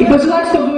It was not so